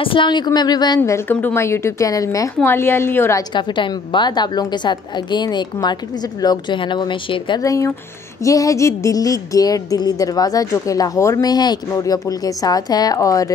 अस्सलाम वालेकुम everyone welcome to my YouTube channel मैं हूँ आलिया अली और आज काफ़ी टाइम बाद आप लोगों के साथ अगेन एक मार्केट विज़िट व्लॉग जो है ना, वो मैं शेयर कर रही हूँ। ये है जी दिल्ली गेट दिल्ली दरवाज़ा, जो कि लाहौर में है, एक मोडिया पुल के साथ है और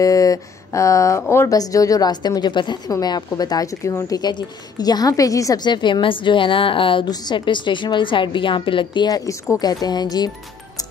और बस जो जो रास्ते मुझे पता थे, वो मैं आपको बता चुकी हूँ, ठीक है जी। यहाँ पे जी सबसे फ़ेमस जो है ना दूसरी साइड पे स्टेशन वाली साइड भी यहाँ पे लगती है। इसको कहते हैं जी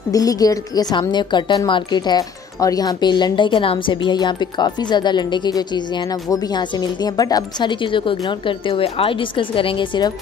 दिल्ली गेट के सामने कर्टन मार्केट है। और यहाँ पे लंडे के नाम से भी है, यहाँ पे काफ़ी ज़्यादा लंडे की जो चीज़ें हैं ना, वो भी यहाँ से मिलती हैं। बट अब सारी चीज़ों को इग्नोर करते हुए आज डिस्कस करेंगे सिर्फ़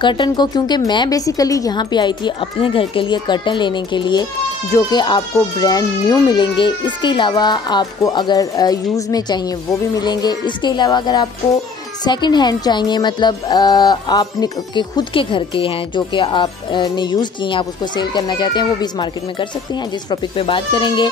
कर्टन को, क्योंकि मैं बेसिकली यहाँ पे आई थी अपने घर के लिए कर्टन लेने के लिए, जो कि आपको ब्रांड न्यू मिलेंगे। इसके अलावा आपको अगर यूज़ में चाहिए वो भी मिलेंगे। इसके अलावा अगर आपको सेकंड हैंड चाहिए मतलब आप के खुद के घर के हैं, जो कि आपने यूज़ किए हैं, आप उसको सेल करना चाहते हैं, वो भी इस मार्केट में कर सकते हैं। जिस टॉपिक पे बात करेंगे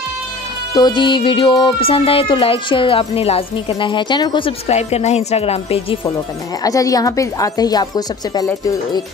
तो जी वीडियो पसंद आए तो लाइक शेयर आपने लाजमी करना है। चैनल को सब्सक्राइब करना है इंस्टाग्राम पे जी फॉलो करना है। अच्छा जी यहाँ पे आते ही आपको सबसे पहले तो एक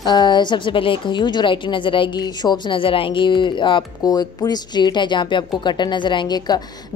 आ, सबसे पहले एक ह्यूज वैरायटी नज़र आएगी शॉप्स नज़र आएँगी आपको एक पूरी स्ट्रीट है जहाँ पे आपको कटन नज़र आएँगे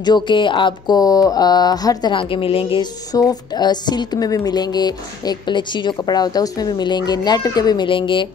जो कि आपको आ, हर तरह के मिलेंगे। सॉफ्ट सिल्क में भी मिलेंगे एक प्लेची जो कपड़ा होता है उसमें भी मिलेंगे नेट के भी मिलेंगे।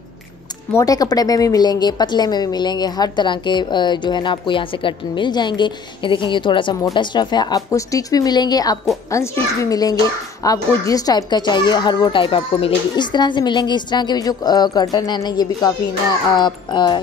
मोटे कपड़े में भी मिलेंगे, पतले में भी मिलेंगे, हर तरह के जो है ना आपको यहाँ से कर्टन मिल जाएँगे। ये देखेंगे ये थोड़ा सा मोटा स्टफ़ है, आपको स्टिच भी मिलेंगे, आपको अनस्टिच भी मिलेंगे, आपको जिस टाइप का चाहिए, हर वो टाइप आपको मिलेगी। इस तरह से मिलेंगे, इस तरह के भी जो कर्टन है ना, ये भी काफ़ी ना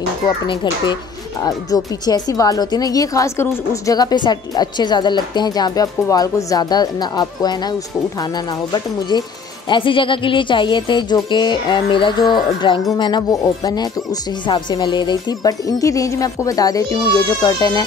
इनको अपने घर पर जो पीछे ऐसी वाल होती है ना, ये खास कर उस उस जगह पे सेट अच्छे ज़्यादा लगते हैं, जहाँ पे आपको वाल को ज़्यादा ना, आपको है ना उसको उठाना ना हो। बट मुझे ऐसी जगह के लिए चाहिए थे जो कि मेरा जो ड्राइंग रूम है ना, वो ओपन है तो उस हिसाब से मैं ले रही थी। बट इनकी रेंज मैं आपको बता देती हूँ, ये जो कर्टन है,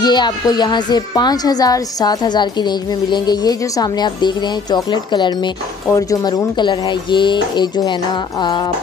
ये आपको यहाँ से पाँच हज़ार, सात हज़ार की रेंज में मिलेंगे। ये जो सामने आप देख रहे हैं चॉकलेट कलर में और जो मरून कलर है, ये जो है ना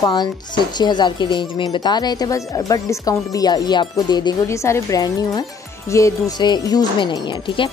पाँच से छः हज़ार की रेंज में बता रहे थे बस बट डिस्काउंट भी ये आपको दे देंगे। और ये सारे ब्रांड न्यू हैं, ये दूसरे यूज़ में नहीं है, ठीक है?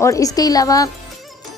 और इसके अलावा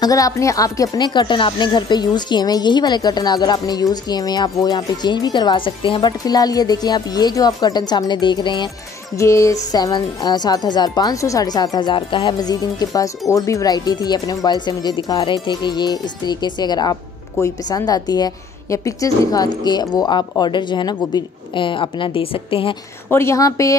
अगर आपने, आपके अपने कर्टन आपने घर पे यूज़ किए हुए हैं, यही वाले कर्टन अगर आपने यूज़ किए हुए हैं, आप वो यहाँ पे चेंज भी करवा सकते हैं। बट फ़िलहाल ये देखिए, आप ये जो आप कर्टन सामने देख रहे हैं, ये सेवन सात हज़ार पाँच सौ, साढ़े सात हज़ार का है। मज़ीद इनके पास और भी वैरायटी थी। अपने मोबाइल से मुझे दिखा रहे थे कि ये इस तरीके से अगर आप कोई पसंद आती है या पिक्चर्स दिखा के वो आप ऑर्डर जो है ना, वो भी अपना दे सकते हैं। और यहाँ पे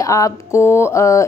आपको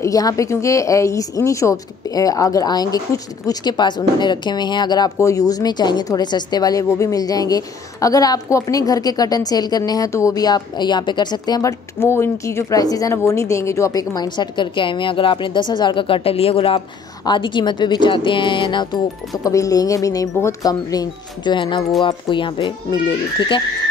यहाँ पे क्योंकि इस, इन्हीं शॉप्स अगर आएँगे, कुछ कुछ के पास उन्होंने रखे हुए हैं। अगर आपको यूज़ में चाहिए थोड़े सस्ते वाले, वो भी मिल जाएँगे। अगर आपको अपने घर के कर्टन सेल करने हैं तो वो भी आप यहाँ पे कर सकते हैं। बट वो इनकी जो प्राइसेस है ना, वो नहीं देंगे जो आप एक माइंड सेट करके आए हुए हैं। अगर आपने दस हज़ार का कर्टन लिया, अगर आप आधी कीमत पे भी चाहते हैं ना तो तो कभी लेंगे भी नहीं। बहुत कम रेंज जो है ना, वो आपको यहाँ पे मिलेगी, ठीक है?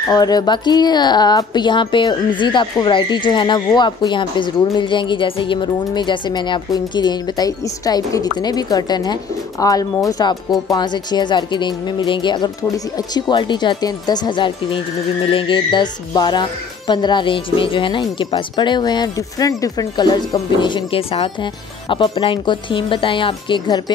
और बाकी, आप यहाँ पे मज़ीद आपको वैरायटी जो है ना, वो आपको यहाँ पे ज़रूर मिल जाएँगी। जैसे ये मरून में, जैसे मैंने आपको इनकी रेंज बताई, इस टाइप के जितने भी कर्टन हैं आलमोस्ट आपको पाँच से छः हज़ार की रेंज में मिलेंगे। अगर थोड़ी सी अच्छी क्वालिटी चाहते हैं, दस हज़ार की रेंज में भी मिलेंगे, दस, बारह पंद्रह रेंज में जो है ना इनके पास पड़े हुए हैं। डिफरेंट डिफरेंट कलर्स कॉम्बिनेशन के साथ हैं। आप अपना इनको थीम बताएँ, आपके घर पे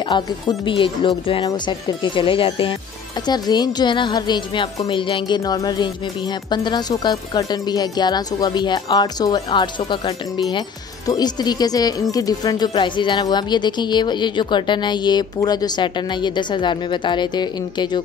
आके खुद भी ये लोग जो है ना वो सेट करके चले जाते हैं। अच्छा रेंज जो है ना हर रेंज में आपको मिल जाएँगे। नॉर्मल रेंज में भी है। पंद्रह का कर्टन भी है, ग्यारह का भी है, आठ सौ का कर्टन भी है। तो इस तरीके से इनके डिफरेंट जो प्राइसेस हैं ना, वो अब ये देखें, ये ये जो कर्टन है, ये पूरा जो सेटन है, ये दस हज़ार में बता रहे थे, इनके जो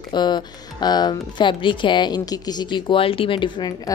फैब्रिक है, इनकी किसी की क्वालिटी में डिफरेंट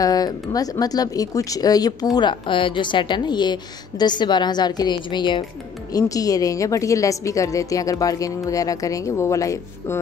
मतलब कुछ ये पूरा जो सेट है, ये दस से बारह हज़ार की रेंज में ये, इनकी ये रेंज है बट ये लेस भी कर देते हैं, अगर बारगेनिंग वगैरह करेंगे, वो वाला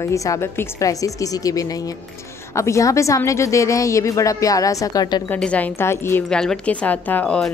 हिसाब है फिक्स प्राइसेस किसी के भी नहीं है। अब यहाँ पे सामने जो दे रहे हैं, ये भी बड़ा प्यारा सा कर्टन का डिज़ाइन था। ये वेलवेट के साथ था और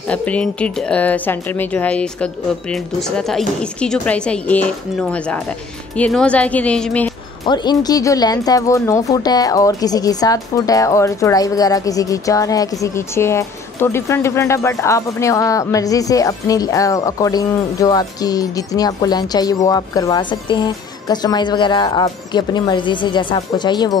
प्रिंटेड सेंटर में जो है इसका प्रिंट दूसरा था। इसकी जो प्राइस है, ये नौ हज़ार है। ये नौ हज़ार की रेंज में है और इनकी जो लेंथ है, वो नौ फुट है और किसी की सात फुट है और चौड़ाई वगैरह किसी की चार है, किसी की छः है। तो डिफरेंट डिफरेंट है बट आप अपने मर्ज़ी से अपनी अकॉर्डिंग जो आपकी जितनी आपको लेंथ चाहिए, वो आप करवा सकते हैं। कस्टमाइज़ वगैरह आपकी अपनी मर्ज़ी से जैसा आपको चाहिए, वो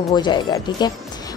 हो जाएगा, ठीक है?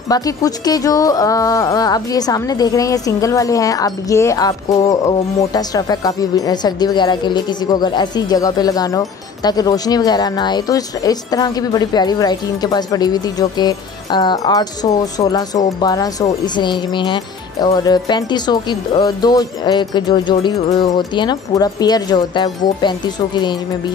बाकी कुछ के जो अब ये सामने देख रहे हैं, ये सिंगल वाले हैं, अब ये आपको मोटा स्टफ़ है, काफ़ी सर्दी वगैरह के लिए किसी को अगर ऐसी जगह पे लगाना हो, ताकि रोशनी वगैरह ना आए तो इस इस तरह की भी बड़ी प्यारी वैरायटी इनके पास पड़ी हुई थी, जो कि आठ सौ, सोलह सौ, बारह सौ इस रेंज में है, और पैंतीस सौ की दो एक जो जोड़ी होती है ना, पूरा पेयर जो होता है, वो पैंतीस सौ की रेंज में भी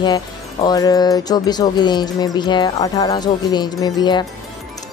है और चौबीस सौ की रेंज में भी है, अठारह सौ की रेंज में भी है।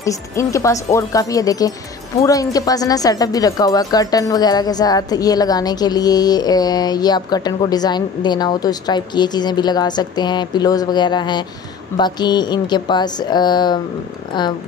इस, इनके पास और काफ़ी है, देखें, पूरा इनके पास ना सेटअप भी रखा हुआ है कर्टन वगैरह के साथ ये लगाने के लिए ये ये आप कर्टन को डिज़ाइन देना हो तो इस टाइप की ये चीज़ें भी लगा सकते हैं पिलोज़ वगैरह हैं। बाकी इनके पास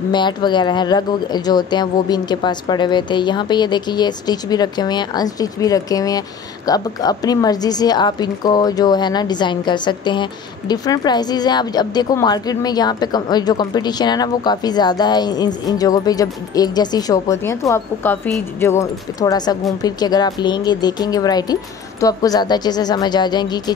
मैट वगैरह हैं रग जो होते हैं वो भी इनके पास पड़े हुए थे। यहाँ पे ये देखिए ये स्टिच भी रखे हुए हैं अनस्टिच भी रखे हुए हैं। अब अपनी मर्ज़ी से आप इनको जो है ना डिज़ाइन कर सकते हैं। डिफरेंट प्राइसेस हैं। अब अब देखो मार्केट में यहाँ पे कम, जो कंपटीशन है ना वो काफ़ी ज़्यादा है इन इन जगहों पे। जब एक जैसी शॉप होती हैं तो आपको काफ़ी जगहों थोड़ा सा घूम फिर के अगर आप लेंगे देखेंगे वैरायटी तो आपको ज़्यादा अच्छे से समझ आ जाएँगी कि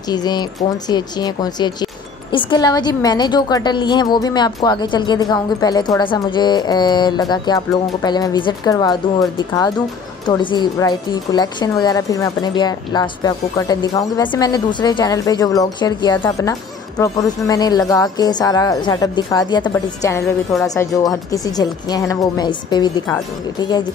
चीज़ें कौन सी अच्छी हैं कौन सी अच्छी इसके अलावा जी, मैंने जो कर्टन लिए हैं, वो भी मैं आपको आगे चल के दिखाऊँगी। पहले थोड़ा सा मुझे लगा कि आप लोगों को पहले मैं विज़िट करवा दूँ और दिखा दूँ। थोड़ी सी वैरायटी कलेक्शन वगैरह, फिर मैं अपने भी लास्ट पे आपको कर्टन दिखाऊँगी। वैसे मैंने दूसरे चैनल पे जो व्लॉग शेयर किया था अपना प्रॉपर उसमें मैंने लगा के सारा सेटअप दिखा दिया था बट इस चैनल पे भी थोड़ा सा जो हल्की सी झलकियाँ हैं ना, वो मैं इस पर भी दिखा दूँगी, ठीक है जी?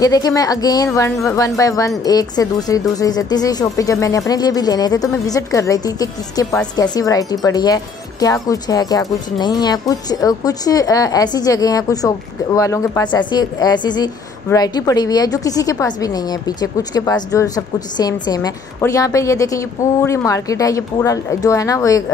ये देखिए, मैं again one one by one एक से दूसरी दूसरी से तीसरी शॉप पे जब मैंने अपने लिए भी लेने थे तो मैं विज़िट कर रही थी कि किसके पास कैसी वैरायटी पड़ी है, क्या कुछ है, क्या कुछ नहीं है, कुछ कुछ ऐसी जगह हैं, कुछ शॉप वालों के पास ऐसी ऐसी सी वैरायटी पड़ी हुई है जो किसी के पास भी नहीं है पीछे। कुछ के पास जो सब कुछ सेम सेम है। और यहाँ पे ये देखें ये पूरी मार्केट है ये पूरा जो है ना वो एक,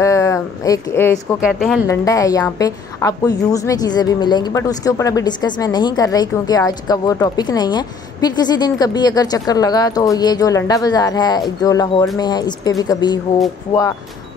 एक इसको कहते हैं लंडा है यहाँ पे। आपको यूज़ में चीज़ें भी मिलेंगी बट उसके ऊपर अभी डिस्कस मैं नहीं कर रही क्योंकि आज का वो टॉपिक नहीं है। फिर किसी दिन कभी अगर चक्कर लगा तो ये जो लंडा बाज़ार है जो लाहौर में है इस पर भी कभी हो हुआ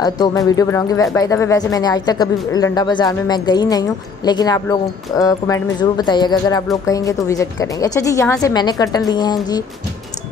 तो मैं वीडियो बनाऊँगी। बाई दफ़े वैसे मैंने आज तक कभी लंडा बाज़ार में मैं गई नहीं हूँ, लेकिन आप लोगों कमेंट में ज़रूर बताइएगा। अगर आप लोग कहेंगे तो विज़िट करेंगे। अच्छा जी, यहाँ से मैंने कर्टन लिए हैं जी,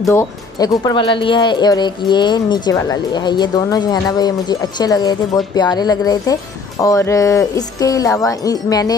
दो। एक ऊपर वाला लिया है और एक ये नीचे वाला लिया है। ये दोनों जो है ना, वो ये मुझे अच्छे लग रहे थे, बहुत प्यारे लग रहे थे। और इसके अलावा मैंने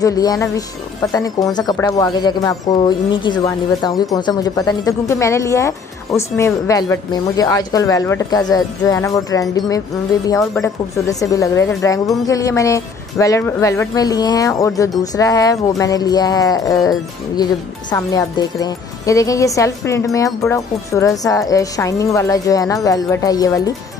जो लिया है ना, विश, पता नहीं कौन सा कपड़ा, वो आगे जाके मैं आपको इन्हीं की ज़ुबानी बताऊँगी, कौन सा मुझे पता नहीं था, क्योंकि मैंने लिया है उसमें वेलवेट में। मुझे आजकल वेलवेट का जो है ना, वो ट्रेंडी में भी है और बड़े खूबसूरत से भी लग रहे थे। ड्राइंग रूम के लिए मैंने वेलवेट में लिए हैं और जो दूसरा है, वो मैंने लिया है ये जो सामने आप देख रहे हैं। ये देखें, ये सेल्फ प्रिंट में है, बड़ा खूबसूरत सा शाइनिंग वाला जो है ना वेलवेट है ये वाली,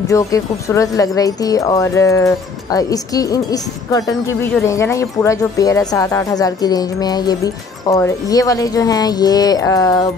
जो कि खूबसूरत लग रही थी और इसकी, इन, इस कर्टन की भी जो रेंज है ना, ये पूरा जो पेयर है सात आठ हज़ार की रेंज में है ये भी। और ये वाले जो हैं, ये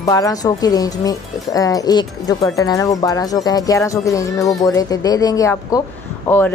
बारह सौ की रेंज में एक जो कर्टन है ना, वो बारह सौ का है। ग्यारह सौ की रेंज में वो बोल रहे थे, दे देंगे आपको। और,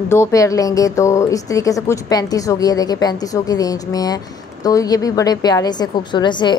दो पेयर लेंगे तो इस तरीके से कुछ पैंतीस सौ की है। देखिए, पैंतीस सौ की रेंज में है। तो ये भी बड़े प्यारे से, खूबसूरत से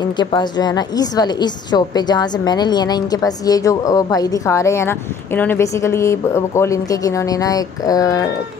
इनके पास जो है ना, इस वाले, इस शॉप पे जहाँ से मैंने लिया ना, इनके पास ये जो भाई दिखा रहे हैं ना, इन्होंने बेसिकली कॉल इनके कि इन्होंने ना एक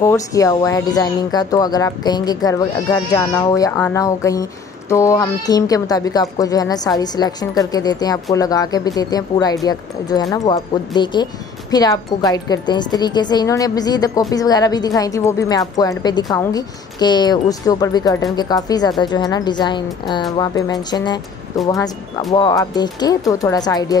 कोर्स किया हुआ है डिज़ाइनिंग का। तो अगर आप कहेंगे घर घर जाना हो या आना हो कहीं तो हम थीम के मुताबिक आपको जो है ना सारी सिलेक्शन करके देते हैं, आपको लगा के भी देते हैं, पूरा आइडिया जो है ना वो आपको दे के फिर आपको गाइड करते हैं। इस तरीके से इन्होंने मज़ीद कॉपीज़ वगैरह भी दिखाई थी, वो भी मैं आपको एंड पे दिखाऊँगी कि उसके ऊपर भी कर्टन के काफ़ी ज़्यादा जो है ना डिज़ाइन वहाँ पे मेंशन है। तो वहाँ वो आप देख के तो थोड़ा सा आइडिया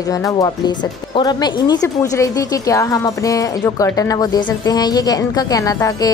जो है ना वो आप ले सकते और अब मैं इन्हीं से पूछ रही थी कि क्या हम अपने जो कर्टन है वो दे सकते हैं? ये इनका कहना था कि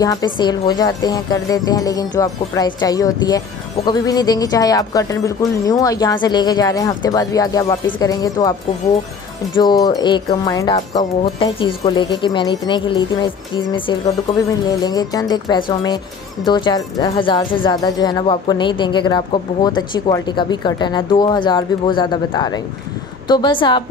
यहाँ पे सेल हो जाते हैं, कर देते हैं, लेकिन जो आपको प्राइस चाहिए होती है, वो कभी भी नहीं देंगे। चाहे आप कर्टन बिल्कुल न्यू यहाँ से लेके जा रहे हैं, हफ़्ते बाद भी आगे आप वापस करेंगे तो आपको वो जो एक माइंड आपका वो होता है चीज़ को लेके कि मैंने इतने की ली थी, मैं इस चीज़ में सेल कर दूँ, कभी भी ले लेंगे। चंद, एक पैसों में दो चार हज़ार से ज़्यादा जो है ना वो आपको नहीं देंगे, अगर आपको बहुत अच्छी क्वालिटी का भी कर्टन है, दो हज़ार भी बहुत ज़्यादा बता रही हूँ। तो बस आप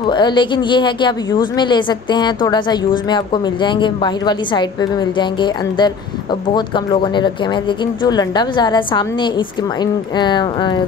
लेकिन ये है कि आप यूज़ में ले सकते हैं थोड़ा सा यूज़ में आपको मिल जाएँगे, बाहर वाली साइड पे भी मिल जाएँगे, अंदर बहुत कम लोगों ने रखे हुए हैं, लेकिन जो लंडा बाज़ार है, सामने इसके इन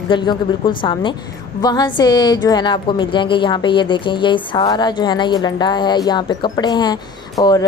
गलियों के बिल्कुल सामने, वहाँ से जो है ना आपको मिल जाएँगे, यहाँ पे ये देखें, ये सारा जो है ना ये लंडा है, यहाँ पे कपड़े हैं, और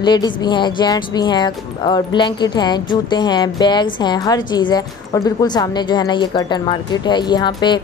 लेडीज़ भी हैं जेंट्स भी हैं, और ब्लैंकेट हैं, जूते हैं बैग्स हैं, हर चीज़ है, और बिल्कुल सामने जो है ना ये कर्टन मार्केट है, यहाँ पे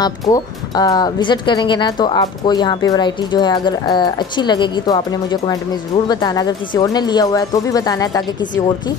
आपको विज़िट करेंगे ना तो आपको यहाँ पे वैरायटी जो है अगर आ, अच्छी लगेगी तो आपने मुझे कमेंट में ज़रूर बताना। अगर किसी और ने लिया हुआ है तो भी बताना है ताकि किसी और की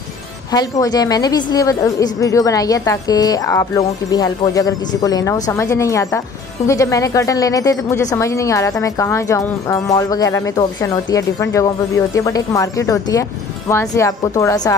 हेल्प हो जाए। मैंने भी इसलिए इस वीडियो बनाई है ताकि आप लोगों की भी हेल्प हो जाए। अगर किसी को लेना हो समझ नहीं आता क्योंकि जब मैंने कर्टन लेने थे तो मुझे समझ नहीं आ रहा था मैं कहाँ जाऊँ मॉल वगैरह में तो ऑप्शन होती है डिफरेंट जगहों पर भी होती है बट एक मार्केट होती है वहाँ से आपको थोड़ा सा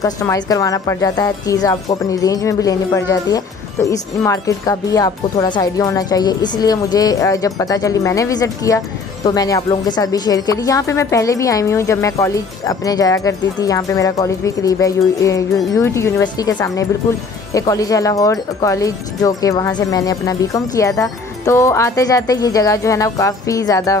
कस्टमाइज़ करवाना पड़ जाता है चीज़ आपको अपनी रेंज में भी लेनी पड़ जाती है। तो इस मार्केट का भी आपको थोड़ा सा आइडिया होना चाहिए। इसलिए मुझे जब पता चली मैंने विज़िट किया तो मैंने आप लोगों के साथ भी शेयर करी। यहाँ पे मैं पहले भी आई हुई हूँ, जब मैं कॉलेज अपने जाया करती थी। यहाँ पे मेरा कॉलेज भी करीब है, यू यू यूनिवर्सिटी के सामने बिल्कुल। एक कॉलेज है लाहौर, कॉलेज जो कि वहाँ से मैंने अपना बी किया था। तो आते जाते ये जगह जो है ना काफ़ी ज़्यादा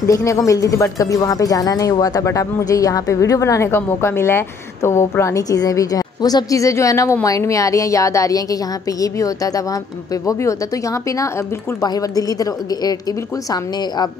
देखने को मिलती थी बट कभी वहाँ पे जाना नहीं हुआ था। बट अब मुझे यहाँ पे वीडियो बनाने का मौका मिला है तो वो पुरानी चीज़ें भी जो है वो सब चीज़ें जो है ना, वो माइंड में आ रही हैं, याद आ रही हैं कि यहाँ पे ये भी होता था, वहाँ पे वो भी होता तो यहाँ पे ना, बिल्कुल बाहर दिल्ली गेट के बिल्कुल सामने आप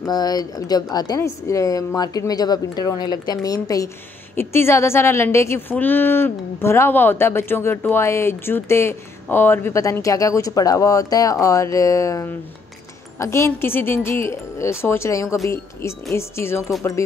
जब आते हैं ना, इस मार्केट में जब आप इंटर होने लगते हैं मेन पे ही इतनी ज़्यादा सारा लंडे की फुल भरा हुआ होता है, बच्चों के टॉय, जूते और भी पता नहीं क्या क्या कुछ पड़ा हुआ होता है और अगेन किसी दिन जी सोच रही हूँ कभी इस इस चीज़ों के ऊपर भी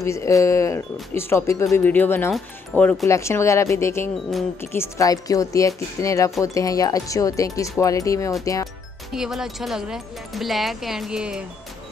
इस टॉपिक पे भी वीडियो बनाऊँ और कलेक्शन वगैरह भी देखें कि किस टाइप की होती है, कितने रफ़ होते हैं या अच्छे होते हैं, किस क्वालिटी में होते हैं। ये वाला अच्छा लग रहा है। ब्लैक एंड ये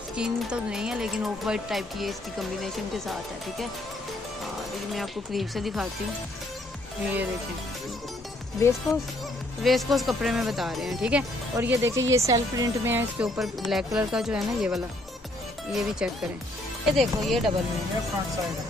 स्किन तो नहीं है, लेकिन ऑफ़ वाइट टाइप की है इसकी कम्बिनेशन के साथ है, ठीक है? और मैं आपको करीब से दिखाती हूँ। ये देखें। वेस्कोस वेस्कोस कपड़े में बता रहे हैं ठीक है? और ये देखिए ये सेल्फ प्रिंट में है इसके ऊपर ब्लैक कलर का जो है ना ये वाला ये भी चेक करें। ये देखो ये डबल में। ये फ्रंट साइड है।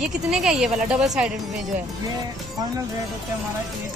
ये कितने का है ये वाला? डबल साइडेड में जो है। ये फाइनल रेट होता है हमारा रेट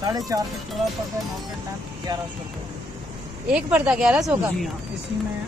साढ़े चार फीट चौड़ा पर्दा मार्केट लेंथ ग्यारह सौ रुपये एक पर्दा ग्यारह सौ का? हाँ इसी में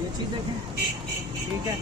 ये चीज़ देखें। ठीक है?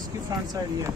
इसकी फ्रंट साइड ये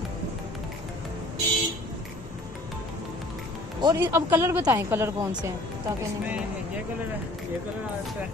और अब कलर बताएँ कलर कौन से हैं? ताकि नहीं ये कलर है ये कलर आता है।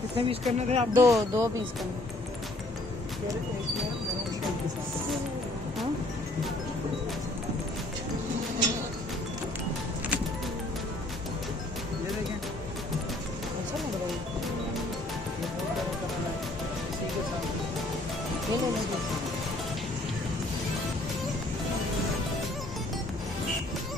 कितने पीस करने थे आप? दो दो पीस करने।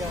ये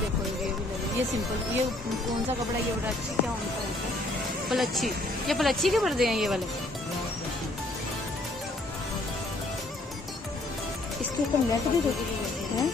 देखो ये भी लगे ये सिंपल ये कौन सा कपड़ा ये बड़ा अच्छी क्या होता है? पलच्छी। ये पलच्छी के पर्दे हैं ये वाले। इसके ऊपर नेट भी होती है?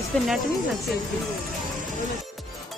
इस पर नेट नहीं लगते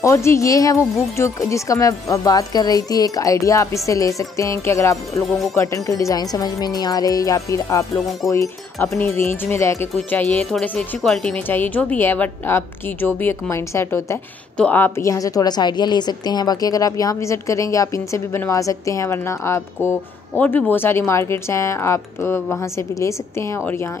और जी, ये है वो बुक जो जिसका मैं बात कर रही थी, एक आइडिया आप इससे ले सकते हैं कि अगर आप लोगों को कर्टन के डिज़ाइन समझ में नहीं आ रहे या फिर आप लोगों को अपनी रेंज में रह के कुछ चाहिए, थोड़े से अच्छी क्वालिटी में चाहिए, जो भी है बट आपकी जो भी एक माइंड सेट होता है तो आप यहाँ से थोड़ा सा आइडिया ले सकते हैं। बाकी अगर आप यहाँ विज़िट करेंगे, आप इनसे भी बनवा सकते हैं, वरना आपको और भी बहुत सारी मार्केट्स हैं, आप वहाँ से भी ले सकते हैं और यहाँ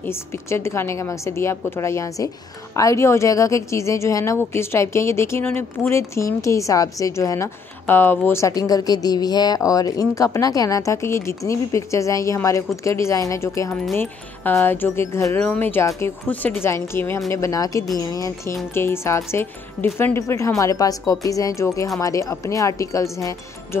इस पिक्चर दिखाने का मकसद ये आपको थोड़ा यहाँ से आइडिया हो जाएगा कि चीज़ें जो है ना, वो किस टाइप की हैं। ये देखिए, इन्होंने पूरे थीम के हिसाब से जो है ना वो सेटिंग करके दी हुई है और इनका अपना कहना था कि ये जितनी भी पिक्चर्स हैं, ये हमारे खुद के डिज़ाइन है, जो कि हमने जो कि घरों में जाके खुद से डिज़ाइन किए हुए हमने बना के दिए हुए हैं थीम के हिसाब से। डिफरेंट डिफरेंट हमारे पास कॉपीज़ हैं, जो कि हमारे अपने आर्टिकल्स हैं, जो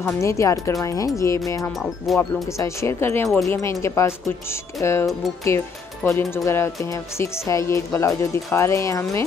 हमने तैयार करवाए हैं। ये मैं हम, वो आप लोगों के साथ शेयर कर रहे हैं। वॉल्यूम है इनके पास कुछ बुक के वॉल्यूम्स वगैरह होते हैं सिक्स है, ये वाला जो दिखा रहे हैं हमें।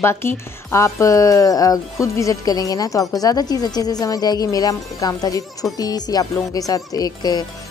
बाकी आप खुद विज़िट करेंगे ना तो आपको ज़्यादा चीज़ अच्छे से समझ आएगी। मेरा काम था जी छोटी सी आप लोगों के साथ एक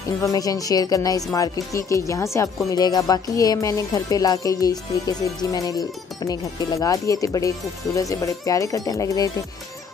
इन्फॉर्मेशन शेयर करना इस मार्केट की, कि यहाँ से आपको मिलेगा। बाकी ये मैंने घर पे ला के ये इस तरीके से जी मैंने अपने घर पे लगा दिए थे, बड़े खूबसूरत से, बड़े प्यारे कट्टे लग रहे थे।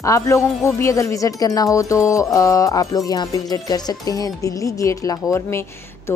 आप लोगों को भी अगर विज़िट करना हो तो आप लोग यहाँ पे विज़िट कर सकते हैं दिल्ली गेट लाहौर में। तो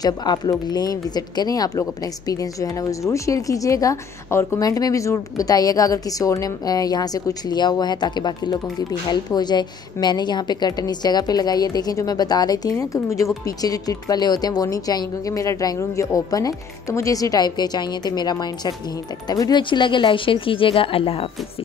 जब आप लोग लें, विज़िट करें, आप लोग अपना एक्सपीरियंस जो है ना वो ज़रूर शेयर कीजिएगा। और कमेंट में भी ज़रूर बताइएगा अगर किसी और ने यहाँ से कुछ लिया हुआ है ताकि बाकी लोगों की भी हेल्प हो जाए। मैंने यहाँ पे कर्टन इस जगह पे लगाई है। देखें जो मैं बता रही थी ना कि मुझे वो पीछे जो चिट वाले होते हैं वो नहीं चाहिए क्योंकि मेरा ड्राइंग रूम ये ओपन है तो मुझे इसी टाइप के चाहिए थे। मेरा माइंड यहीं तक था। वीडियो अच्छी लगे लाइक शेयर कीजिएगा। अल्लाह हाफिज़।